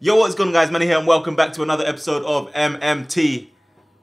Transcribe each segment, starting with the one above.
Yo, what's going on guys? Manny here and welcome back to another episode of MMT.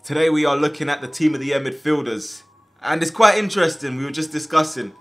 Today we are looking at the team of the year midfielders. And it's quite interesting, we were just discussing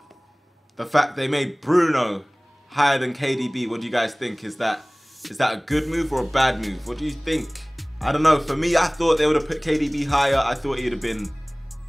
the fact they made Bruno higher than KDB. What do you guys think? Is that is that a good move or a bad move? What do you think? I don't know, for me I thought they would have put KDB higher. I thought he'd have been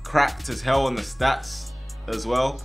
cracked as hell on the stats as well.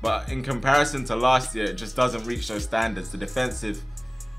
But in comparison to last year, it just doesn't reach those standards. The defensive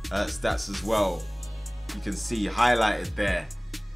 uh, stats as well you can see highlighted there.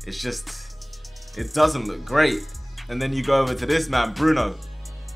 It's just, it doesn't look great. And then you go over to this man, Bruno,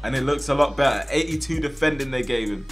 and it looks a lot better. 82 defending they gave him.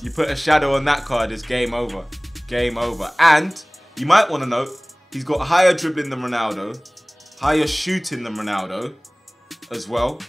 You put a shadow on that card, it's game over. Game over. And you might want to note, he's got higher dribbling than Ronaldo, higher shooting than Ronaldo as well.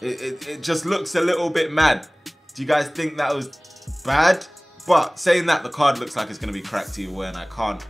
It, it, it just looks a little bit mad. Do you guys think that was bad? But saying that, the card looks like it's going to be cracked either way, and I can't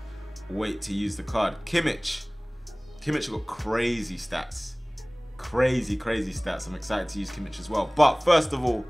wait to use the card. Kimmich. Kimmich got crazy stats. Crazy, crazy stats. I'm excited to use Kimmich as well. But first of all,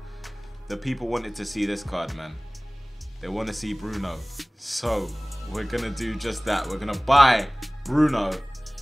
the people wanted to see this card, man. They want to see Bruno. So, we're going to do just that. We're going to buy Bruno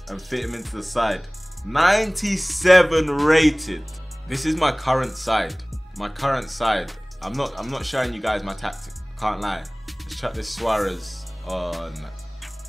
and fit him into the side. 97 rated. This is my current side. My current side. I'm not I'm not showing you guys my tactic. Can't lie. Let's check this Suarez on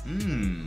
Hmm.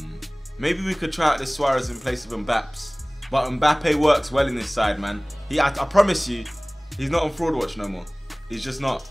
Maybe we could try out this Suarez in place of Mbappe. But Mbappe works well in this side, man. He, I, I, promise you, he's not on fraud watch no more. He's just not.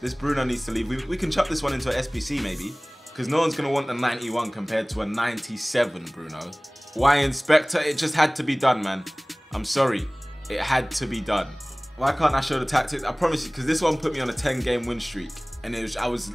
This Bruno needs to leave. We, we can chuck this one into an SBC maybe. Because no one's going to want a 91 compared to a 97 Bruno. Why Inspector? It just had to be done, man. I'm sorry. It had to be done. Why can't I show the tactics? I promise you, because this one put me on a 10 game win streak. And it was, I was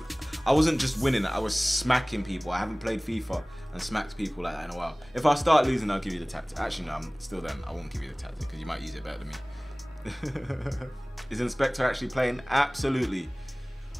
I wasn't just winning I was smacking people. I haven't played FIFA and smacked people like that in a while. If I start losing, I'll give you the tactic. Actually, no, I'm still then. I won't give you the tactic because you might use it better than me. Is Inspector actually playing? Absolutely.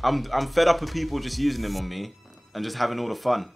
I'm, I'm fed up of people just using him on me and just having all the fun.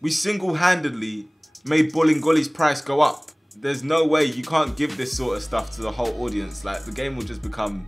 We single-handedly made Bolingoli's price go up. There's no way you can't give this sort of stuff to the whole audience. Like, the game will just become...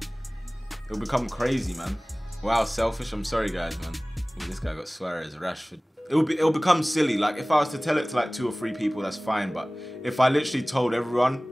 It'll become crazy, man. Wow, selfish. I'm sorry, guys, man. Ooh, this guy got Suarez, Rashford. It will be it'll become silly. Like if I was to tell it to like two or three people, that's fine. But if I literally told everyone,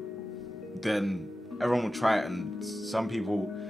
then everyone will try it, and some people.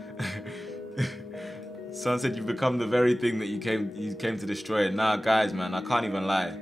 Someone said you've become the very thing that you came you came to destroy. Nah, guys, man, I can't even lie.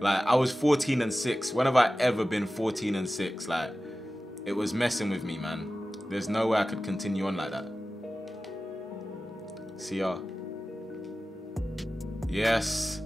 Like I was 14 and six. When have I ever been 14 and six? Like it was messing with me, man. There's no way I could continue on like that. See ya. Yes.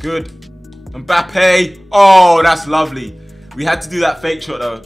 Good. Mbappe. Oh, that's lovely. We had to do that fake shot though.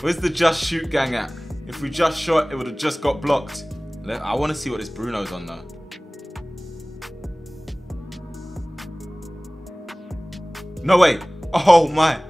Where's the just shoot gang at? If we just shot, it would have just got blocked. I want to see what this Bruno's on though. No way. Oh my.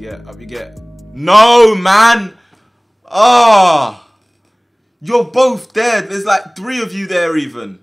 Get, up you get. No, man! Ah! Oh, you're both dead. There's like three of you there even.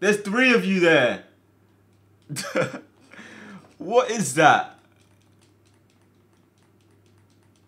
There's three of you there. what is that?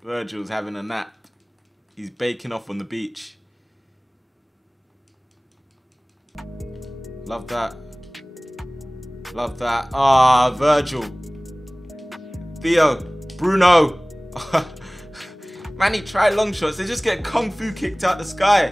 Virgil's having a nap. He's baking off on the beach. Love that. Love that. Ah, Virgil. Theo, Bruno. Man, he tried long shots. They just get kung fu kicked out the sky.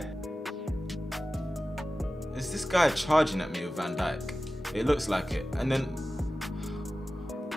Is this guy charging at me with Van Dijk? It looks like it. And then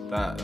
that.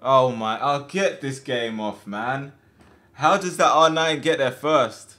Oh my! I'll get this game off, man. How does that R9 get there first?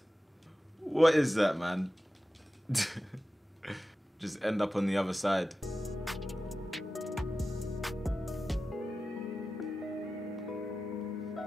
What is that, man? just end up on the other side.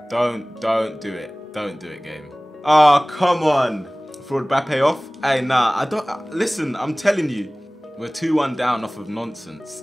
Don't, don't do it. Don't do it, game. Oh, come on. Fraud Bappe off? Hey, nah, I don't... Uh, listen, I'm telling you. We're 2-1 down off of nonsense.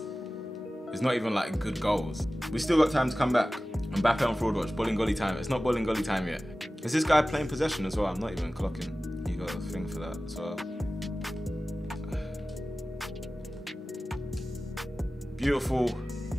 It's not even like good goals. We still got time to come back. And Mbappe on fraud watch. Bolingoli time. It's not Bolingoli time yet. Is this guy playing possession as well? I'm not even clocking. You got a thing for that as well. Beautiful.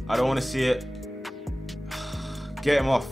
I don't want to see it. Get him off.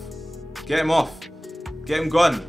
Get him off. Get him gone.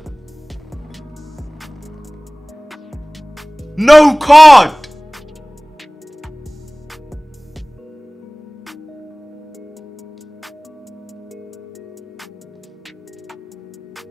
No card!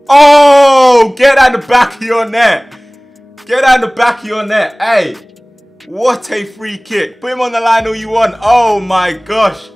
Oh, get out the back of your net. Get out the back of your net. Hey, what a free kick. Put him on the line all you want. Oh my gosh.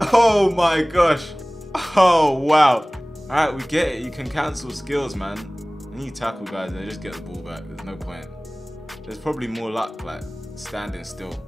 Oh my gosh. Oh, wow. All right, we get it. You can cancel skills, man. And you tackle guys and just get the ball back. There's no point. There's probably more luck, like, standing still.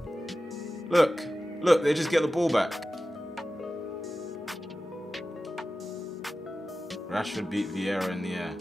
Look. Look, they just get the ball back. Rashford beat Vieira in the air.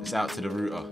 It's out to the Rutter.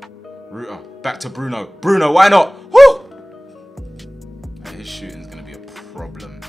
Rutter. Back to Bruno. Bruno, why not? Woo! his shooting's going to be a problem.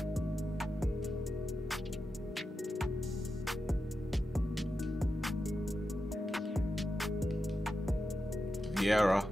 Vieira.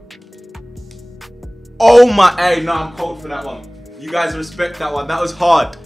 Oh my, hey, no, I'm cold for that one. You guys respect that one. That was hard.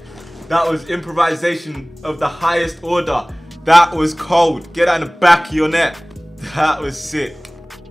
That was improvisation of the highest order. That was cold. Get out in the back of your net. That was sick.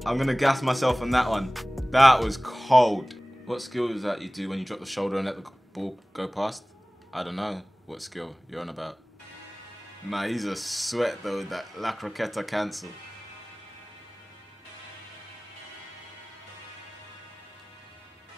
I'm gonna gas myself on that one. That was cold. What skill is that you do when you drop the shoulder and let the ball go past? I don't know what skill you're on about. Nah, he's a sweat though, that La Croqueta cancel.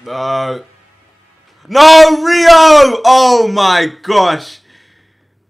No. No, Rio! Oh my gosh.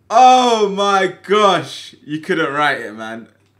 Oh my gosh. You couldn't write it, man.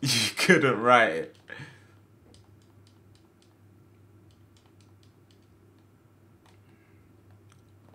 you couldn't write it.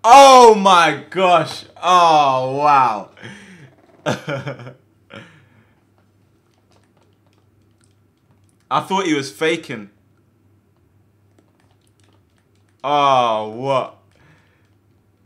Oh my gosh. Oh, wow. I thought he was faking. Oh, what?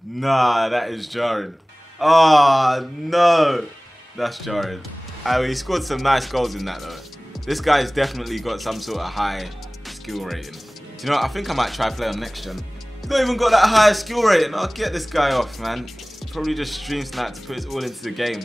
Nah, that is jarring. Oh, no. That's jarring. I mean, he scored some nice goals in that, though. This guy's definitely got some sort of high skill rating. Do you know what? I think I might try play on next gen. He's not even got that high skill rating. I'll get this guy off, man. Probably just stream snap to put it all into the game.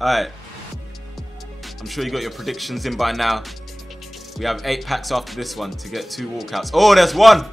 Alright. I'm sure you got your predictions in by now. We have eight packs after this one to get two walkouts. Oh, there's one!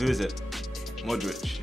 Who is it? Modric.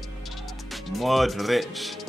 Modric.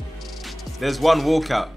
There's one walkout.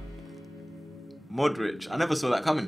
Modric. I never saw that coming.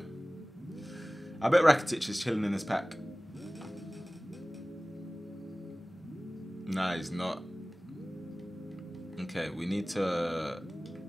I bet Rakitic is chilling in his pack. Nah, he's not. Okay, we need to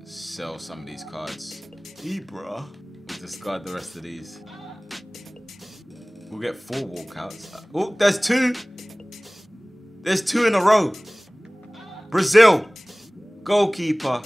sell some of these cards. Ibra. We'll discard the rest of these. We'll get four walkouts. Oh, there's two. There's two in a row. Brazil. Goalkeeper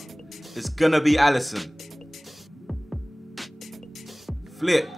is gonna be Alisson. Flip.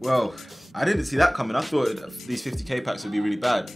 Well, I didn't see that coming. I thought these 50k packs would be really bad.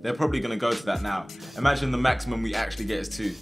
They're probably gonna go to that now. Imagine the maximum we actually get is two.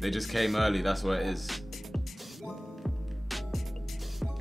They just came early, that's what it is.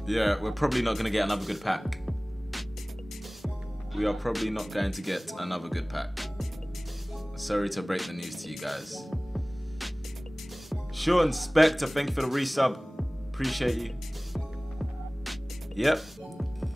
Yeah, we're probably not gonna get another good pack we are probably not going to get another good pack. Sorry to break the news to you guys. Sean Spectre, thank you for the resub. Appreciate you. Yep.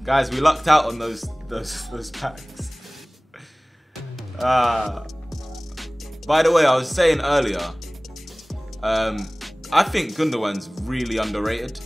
Guys, we lucked out on those those those packs. uh, by the way, I was saying earlier, um, I think Gundogan's really underrated.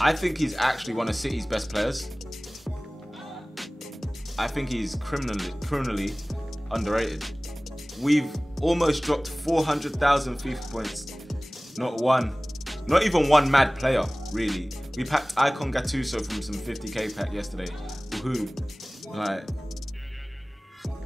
I think he's actually one of City's best players. I think he's criminally criminally underrated. We've almost dropped 400,000 FIFA points. Not one, not even one mad player, really. We packed Icon Gattuso from some 50k pack yesterday. Woohoo. Like,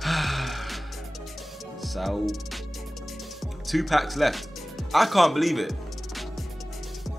so, two packs left. I can't believe it.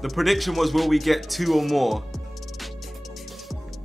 The prediction was will we get two or more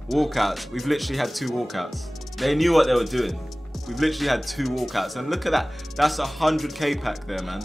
walkouts? We've literally had two walkouts. They knew what they were doing. We've literally had two walkouts. And look at that. That's a 100k pack there, man.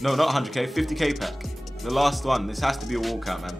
No, not 100k, 50k pack. The last one. This has to be a walkout, man.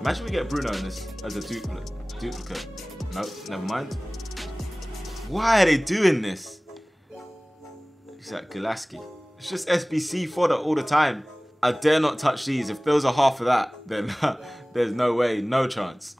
Imagine we get Bruno in this as a duplicate. Duplicate. Nope, never mind. Why are they doing this? He's like Gulaski. It's just SBC fodder all the time. I dare not touch these. If there was a half of that, then there's no way, no chance.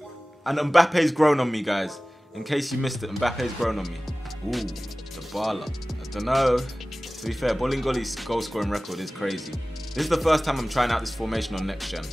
And Mbappe's grown on me, guys. In case you missed it, Mbappe's grown on me. Ooh, the Bala. I don't know. To be fair, Bolingoli's goal scoring record is crazy. This is the first time I'm trying out this formation on next gen.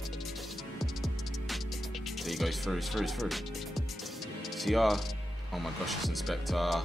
There he goes through, he's through, he's through. CR. Oh my gosh, it's Inspector.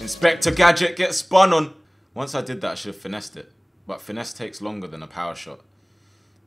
Inspector Gadget gets spun on. Once I did that, I should have finessed it. But finesse takes longer than a power shot.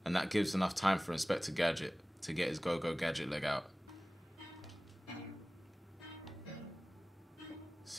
And that gives enough time for Inspector Gadget to get his go-go gadget leg out.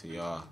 CR.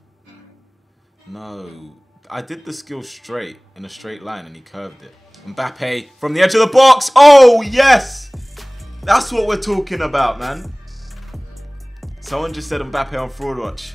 No. I did the skill straight, in a straight line, and he curved it. Mbappe from the edge of the box. Oh, yes! That's what we're talking about, man. Someone just said Mbappe on Fraud Watch.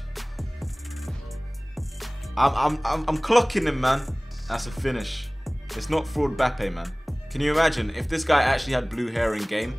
I'm, I'm, I'm, I'm clocking him, man. That's a finish. It's not Fraud Mbappe, man. Can you imagine if this guy actually had blue hair in game?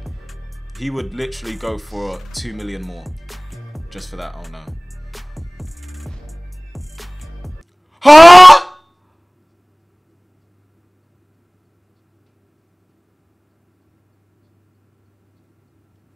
He would literally go for 2 million more. Just for that. Oh, no. Huh?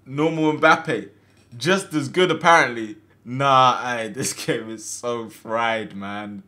Normal Mbappe. Just as good, apparently. Nah, ay, this game is so fried, man.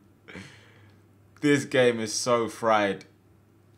This game is so fried.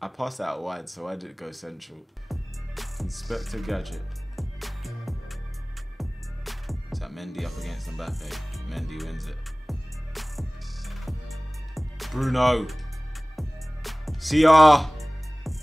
I passed out wide, so I did go central. Inspector Gadget. Is that Mendy up against Mbappe? Mendy wins it. Bruno. CR.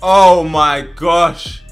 Oh my gosh.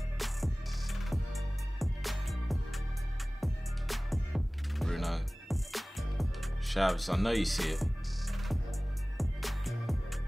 Bruno. Shavs, I know you see it.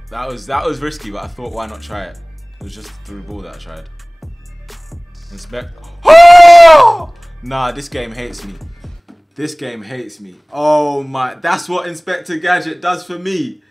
That was that was risky, but I thought why not try it? It was just through ball that I tried. Inspect. Oh! Nah, this game hates me. This game hates me. Oh my, that's what Inspector Gadget does for me.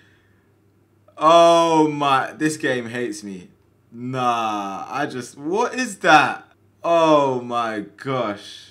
Oh my, this game hates me. Nah, I just, what is that? Oh my gosh.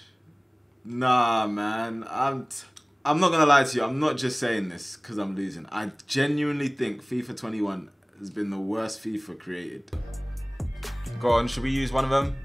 Nah, man. I'm, t I'm not gonna lie to you. I'm not just saying this because I'm losing. I genuinely think FIFA 21 has been the worst FIFA created. Go on, should we use one of them?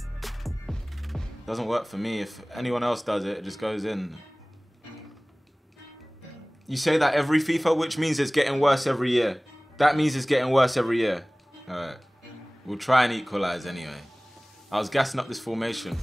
Doesn't work for me. If anyone else does it, it just goes in. You say that every FIFA, which means it's getting worse every year. That means it's getting worse every year. Alright. We'll try and equalize anyway. I was gassing up this formation.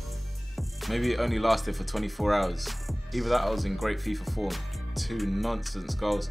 Maybe it only lasted for 24 hours. Either that I was in great FIFA form. Two nonsense goals.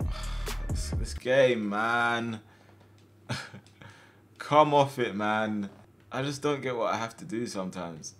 this, this game, man. Come off it, man. I just don't get what I have to do sometimes.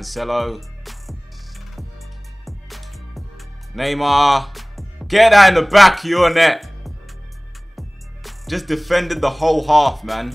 Cancelo. Neymar. Get that in the back of your net. Just defended the whole half, man.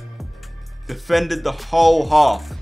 Defended the whole half.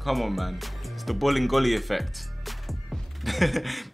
Come on, man. It's the Bolingoli effect.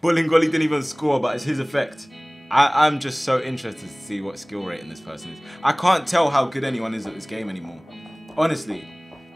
Bolingoli didn't even score, but it's his effect. I, I'm just so interested to see what skill rating this person is. I can't tell how good anyone is at this game anymore. Honestly,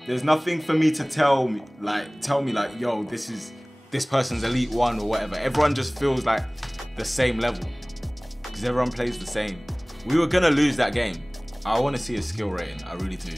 there's nothing for me to tell me, like, tell me like, yo, this is, this person's elite one or whatever. Everyone just feels like the same level. Because everyone plays the same. We were gonna lose that game. I want to see a skill rating. I really do.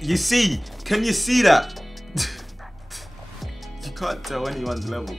You see? Can you see that? you can't tell anyone's level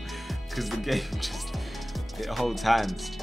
because the game just it holds hands.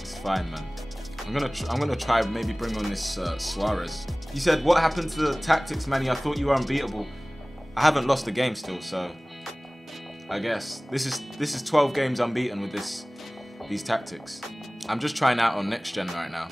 It's fine, man. I'm gonna I'm gonna try maybe bring on this uh, Suarez. You said what happened to the tactics, Manny? I thought you were unbeatable. I haven't lost a game still, so I guess this is this is 12 games unbeaten with this these tactics. I'm just trying out on next gen right now.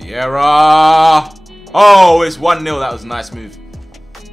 Vieira! Oh, it's 1-0. That was a nice move.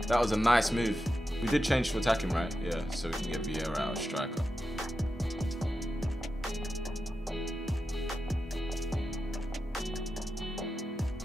That was a nice move. We did change to attacking, right? Yeah, so we can get Vieira out of striker.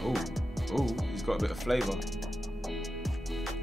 Oh, oh, he's got a bit of flavour.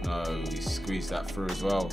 No, he squeezed that through as well.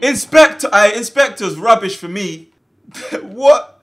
Inspector, I Inspector's rubbish for me. what?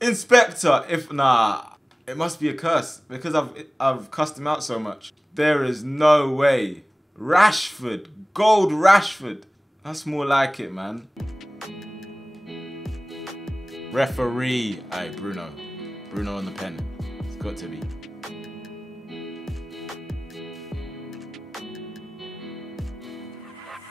Inspector, if nah, it must be a curse because I've I've cussed him out so much. There is no way. Rashford, gold Rashford. That's more like it, man. Referee, alright, Bruno. Bruno on the pen. It's got to be.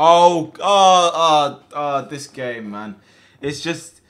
Oh, oh, oh, oh, this game, man. It's just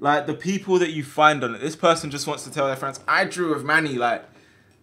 like the people that you find on it. This person just wants to tell their friends, I drew with Manny. Like,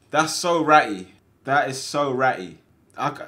that's so ratty. That is so ratty. I,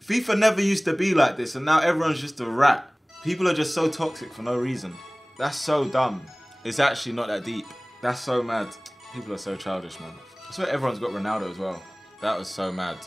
FIFA never used to be like this, and now everyone's just a rat. People are just so toxic for no reason. That's so dumb. It's actually not that deep. That's so mad. People are so childish, man. I swear everyone's got Ronaldo as well. That was so mad.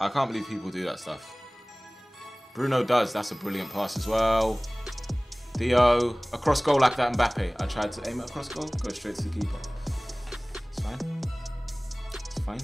I can't believe people do that stuff. Bruno does. That's a brilliant pass as well. Theo, across goal like that, Mbappe. I tried to aim it across goal, go straight to the keeper. It's fine. It's fine.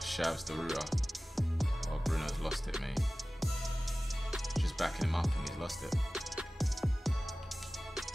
Shabs the Rua. Oh, Bruno's lost it, mate. Just backing him up and he's lost it.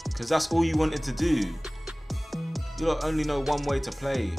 Because that's all you wanted to do. You only know one way to play.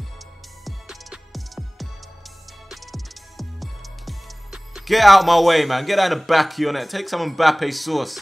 Get out of my way, man. Get out of the back on it. Take some Mbappe sauce.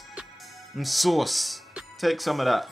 And sauce. Take some of that.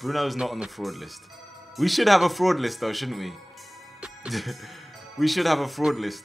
Bruno's not on the fraud list. We should have a fraud list though, shouldn't we? we should have a fraud list.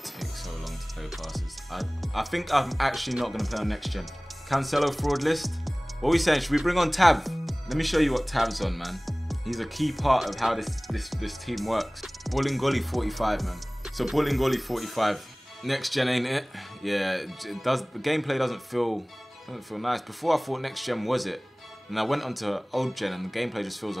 Takes so long to play passes. I, I think I'm actually not going to play on next gen. Cancelo fraud list. What are we saying? Should we bring on Tav? Let me show you what Tav's on, man. He's a key part of how this, this, this team works. Bolingoli 45, man. So Bolingoli 45. Next gen ain't it? Yeah, it does the gameplay doesn't feel doesn't feel nice. Before I thought next gen was it. And I went onto old gen and the gameplay just feels a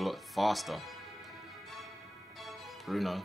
lot faster. Bruno.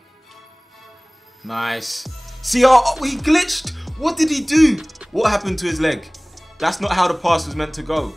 Nice. See, oh, oh he glitched. What did he do? What happened to his leg? That's not how the pass was meant to go.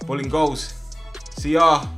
Bolingoli. CR. Ah.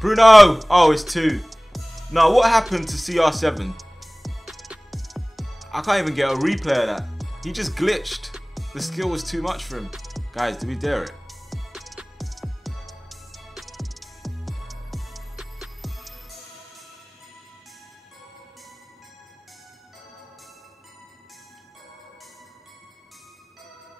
Bruno! Oh, it's two. Now, what happened to CR7? I can't even get a replay of that. He just glitched. The skill was too much for him. Guys, do we dare it?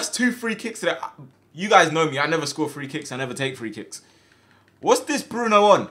That's two free kicks that you guys know me. I never score free kicks. I never take free kicks. What's this Bruno on?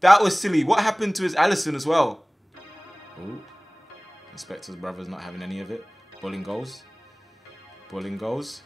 That was silly. What happened to his Alisson as well? Ooh. Inspector's brother's not having any of it. Bolingoli. Bowling goals.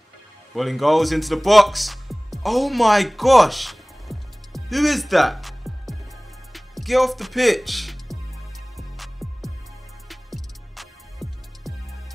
Bolingoli into the box. Oh my gosh. Who is that? Get off the pitch.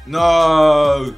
No!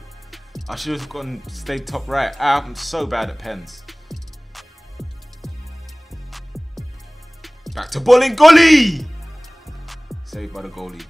I should have gone stayed top right. Ah, I'm so bad at pens. Back to Bolingoli! Saved by the goalie.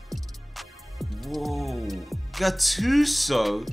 Whoa. Gattuso?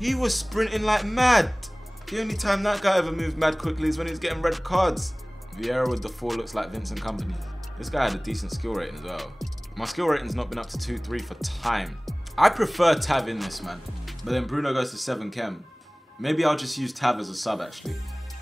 He was sprinting like mad. The only time that guy ever moved mad quickly is when he was getting red cards. Vieira with the four looks like Vincent Kompany. This guy had a decent skill rating as well. My skill rating's not been up to 2-3 for time. I prefer Tav in this, man. But then Bruno goes to 7 chem. Maybe I'll just use Tav as a sub, actually.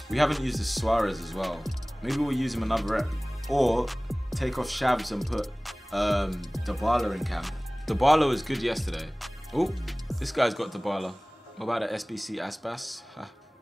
We haven't used the Suarez as well. Maybe we'll use him another rep. Or take off Shabs and put um, in cam. Dybala was good yesterday. Oh, this guy's got Dybala. What about a SBC Aspas?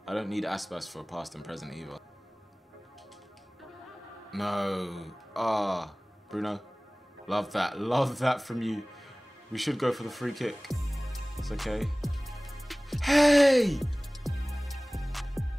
I don't need Aspas for past and present either. No. Ah, oh, Bruno. Love that. Love that from you. We should go for the free kick. It's okay. Hey!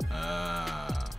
Ah.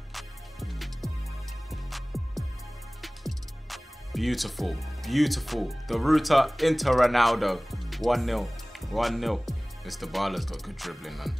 Beautiful. Beautiful. The Ruta into Ronaldo. 1-0. 1-0. Mr. Barla's got good dribbling, man.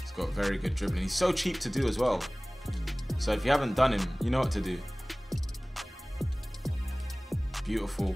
He's got very good dribbling. He's so cheap to do as well. So if you haven't done him, you know what to do. Beautiful.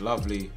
Lovely.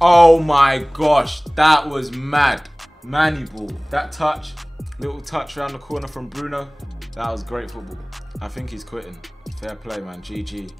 Oh my gosh. That was mad. Manny ball. That touch. Little touch around the corner from Bruno. That was great football. I think he's quitting. Fair play, man. GG.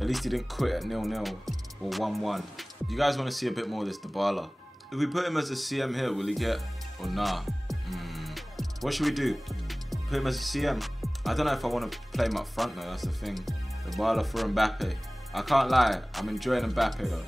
At least he didn't quit at nil-nil or 1-1. You guys want to see a bit more of this Dybala. If we put him as a CM here, will he get... Or nah? Mm. What should we do? Put him as a CM? I don't know if I want to play him up front though, that's the thing. Dybala for Mbappe. I can't lie, I'm enjoying Mbappe though.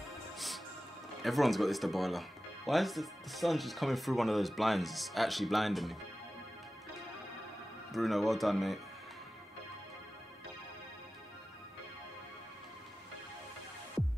Everyone's got this Dybala. Why is the, the sun just coming through one of those blinds? It's actually blinding me. Bruno, well done, mate.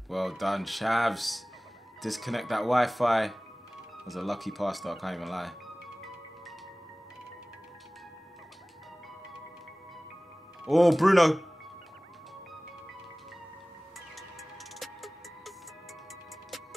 Well done, Shavs. Disconnect that Wi-Fi. That was a lucky pass though, I can't even lie. Oh, Bruno.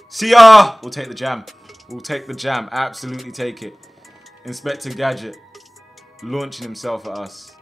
CR! We'll take the jam. We'll take the jam. Absolutely take it. Inspector Gadget. Launching himself at us.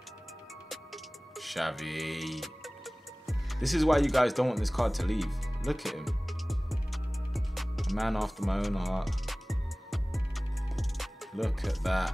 Xavi. This is why you guys don't want this card to leave. Look at him. A man after my own heart. Look at that.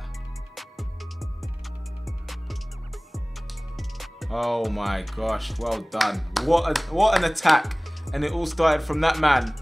Oh my gosh, well done. What a, what an attack. And it all started from that man,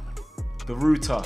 the router,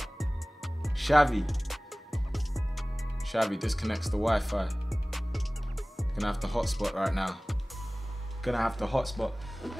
Xavi. Xavi disconnects the Wi-Fi. Gonna have to hotspot right now. Gonna have to hotspot.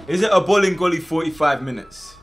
Is it a Bolingoli 45 minutes?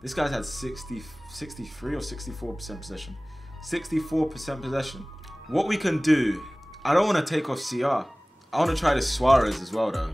This guy's had 60, 63 or 64% possession. 64% possession. What we can do, I don't want to take off CR. I want to try this Suarez as well though.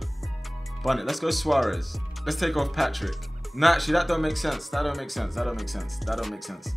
Bun let's go Suarez. Let's take off Patrick. Nah, actually that don't make sense. That don't make sense. That don't make sense. That don't make sense.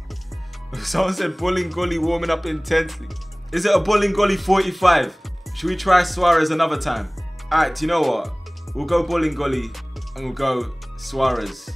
Someone said Bolingoli warming up intensely. Is it a Bolingoli 45? Should we try Suarez another time? Alright, do you know what? We'll go Bolingoli and we'll go Suarez.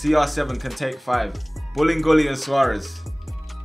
CR7 can take five. Bolingoli and Suarez.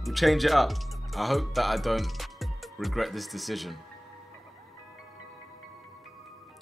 We'll change it up. I hope that I don't regret this decision.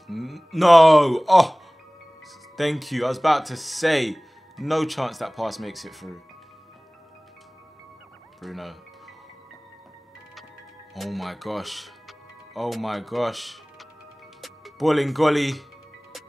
No! Oh! Thank you. I was about to say, no chance that pass makes it through. Bruno. Oh my gosh. Oh my gosh. Bolingoli.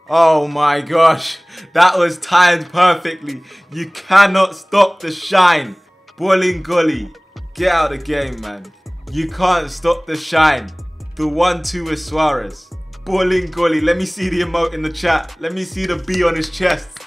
Oh my gosh. That was timed perfectly. You cannot stop the shine. Bolingoli. Get out of the game, man. You can't stop the shine. The 1-2 with Suarez. Bolingoli. Let me see the emote in the chat. Let me see the B on his chest.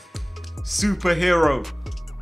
Superhero.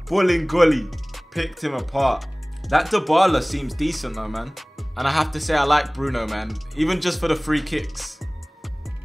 Bolingoli. Picked him apart. That Dybala seems decent though, man. And I have to say I like Bruno, man. Even just for the free kicks.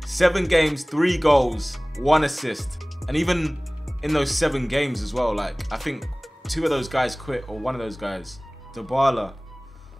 Seven games, three goals, one assist. And even in those seven games as well, like, I think two of those guys quit, or one of those guys. Dybala.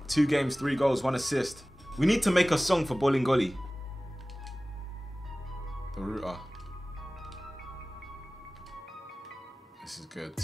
Two games, three goals, one assist. We need to make a song for Bolingoli. This is good.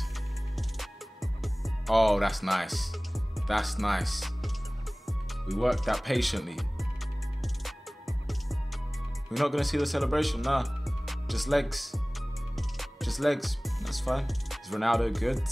Oh, that's nice. That's nice. We worked that patiently. We're not going to see the celebration, nah. Just legs. Just legs. That's fine. Is Ronaldo good?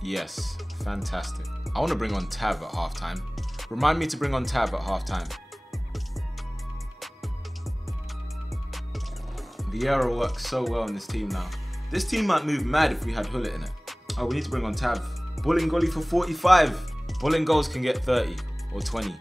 Yes. Fantastic. I want to bring on Tav at halftime. Remind me to bring on Tav at halftime. Vieira works so well in this team now. This team might move mad if we had Hullet in it. Oh, we need to bring on Tav. Bolingoli for 45. Bolingoli can get 30 or 20.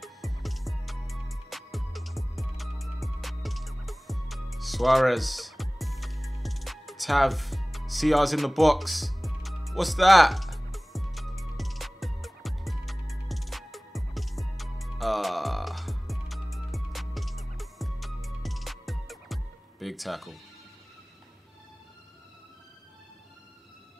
Suarez. Tav. CR's in the box. What's that? Uh, big tackle.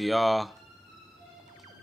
CR.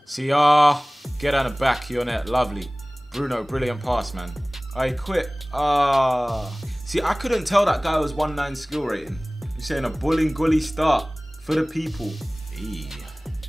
CR, get on the back, your net, lovely. Bruno, brilliant pass, man. I quit. Ah. See, I couldn't tell that guy was 1-9 skill rating. You're saying a Bolingoli start for the people. Eee,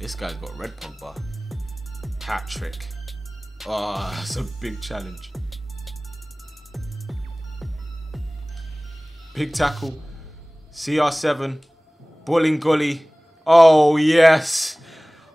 this guy's got red Pogba. Patrick. Ah, oh, that's a big challenge. Big tackle. CR7. Bolingoli. Oh, yes.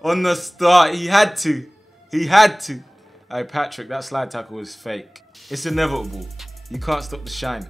On the start, he had to. He had to. Hey, Patrick, that slide tackle was fake. It's inevitable. You can't stop the shine.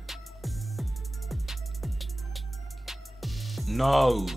No.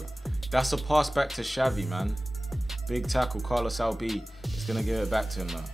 That's a pass back to Xavi, man. Big tackle, Carlos Albi. It's going to give it back to him now.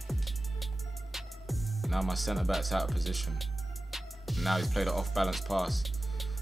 Now my centre back's out of position. Now he's played an off-balance pass.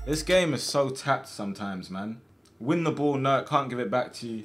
This game is so tapped sometimes, man. Win the ball, no, can't give it back to you.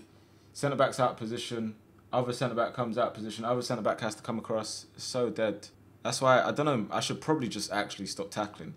Centre back's out position. Other centre back comes out position. Other centre back has to come across. So dead. That's why, I don't know, I should probably just actually stop tackling.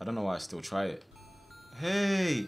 I don't know why I still try it. Hey!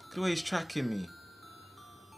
Look at the way he's tracking me.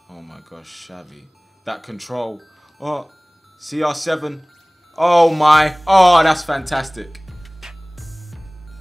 Oh my gosh, Shabby. That control. Oh, CR7. Oh my. Oh, that's fantastic.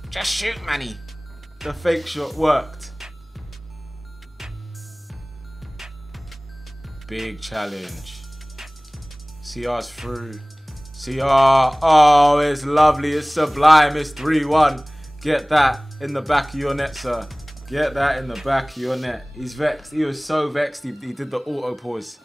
Just shoot, Manny. The fake shot worked. Big challenge. CR's through. CR. Oh, it's lovely. It's sublime. It's 3-1. Get that in the back of your net, sir. Get that in the back of your net. He's vexed. He was so vexed. He, he did the auto pause.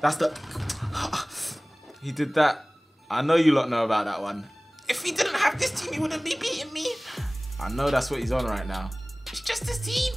That's the... he did that. I know you lot know about that one. If he didn't have this team, he wouldn't be beating me. I know that's what he's on right now. It's just this team.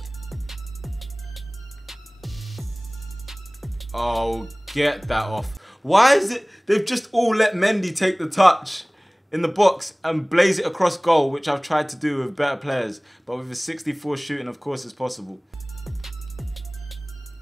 Oh, get that off. Why is it they've just all let Mendy take the touch? in the box and blaze it across goal, which I've tried to do with better players. But with a 64 shooting, of course, it's possible.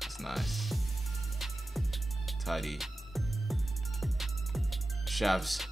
That's nice. Tidy. Shavs.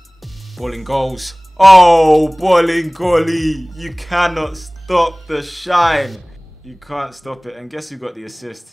Bolingoli. Oh, Bolingoli. You cannot stop the shine. You can't stop it. And guess who got the assist?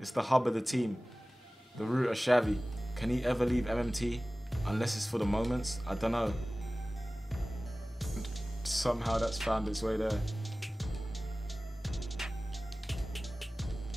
It's the hub of the team. The root of Xavi. Can he ever leave MMT? Unless it's for the moments? I don't know somehow that's found its way there.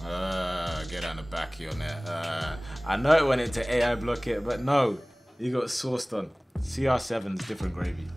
Uh, get on the back of your net. Uh, I know it went into AI block it, but no. You got sourced on. CR7's different gravy.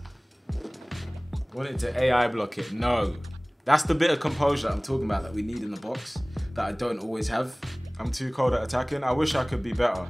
Wanted to AI block it. No. That's the bit of composure I'm talking about that we need in the box that I don't always have. I'm too cold at attacking. I wish I could be better.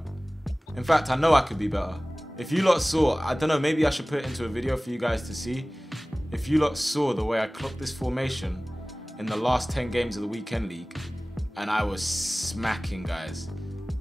In fact, I know I could be better. If you lot saw, I don't know, maybe I should put it into a video for you guys to see. If you lot saw the way I clocked this formation in the last 10 games of the weekend league, and I was smacking guys,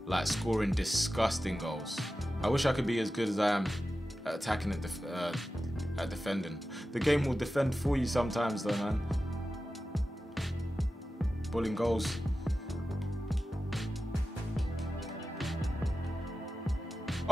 like scoring disgusting goals. I wish I could be as good as I am at attacking and def uh, at defending. The game will defend for you sometimes though, man. Bolingoli.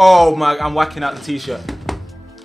Oh my, I'm whacking out the t-shirt.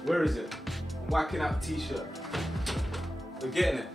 Where is it? I'm whacking out the t-shirt. We're getting it.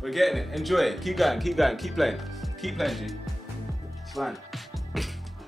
We're getting it. Enjoy it. Keep going, keep going, keep playing. Keep playing, G. It's fine.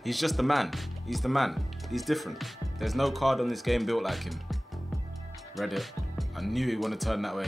He's just the man. He's the man. He's different. There's no card on this game built like him. Read it. I knew he'd want to turn that way.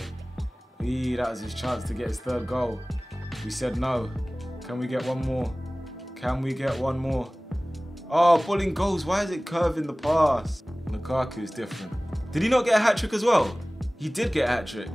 Eee, that was his chance to get his third goal. We said no. Can we get one more? Can we get one more? Oh, Bolingoli. Why is it curving the pass? Lukaku is different. Did he not get a hat trick as well? He did get a hat trick.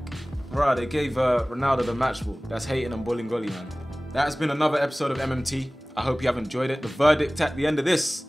Right, they gave uh, Ronaldo the match ball. That's hating on Bolingoli, man. That has been another episode of MMT. I hope you have enjoyed it. The verdict at the end of this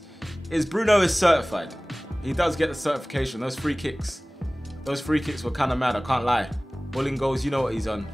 is Bruno is certified. He does get the certification. Those free kicks. Those free kicks were kind of mad, I can't lie. Bolingoli, you know what he's on.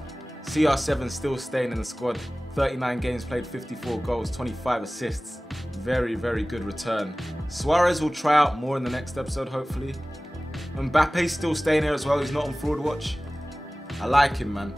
CR7 still staying in the squad. 39 games played, 54 goals, 25 assists. Very, very good return. Suarez will try out more in the next episode, hopefully. Mbappe's still staying here as well. He's not on fraud watch. I like him, man.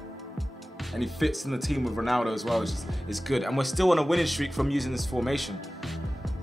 And he fits in the team with Ronaldo as well, It's, is, is good. And we're still on a winning streak from using this formation,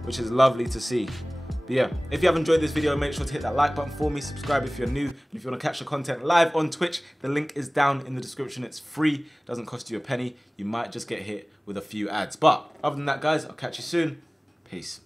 which is lovely to see. But yeah, if you have enjoyed this video, make sure to hit that like button for me, subscribe if you're new, and if you want to catch the content live on Twitch, the link is down in the description. It's free, doesn't cost you a penny. You might just get hit with a few ads. But other than that, guys, I'll catch you soon. Peace.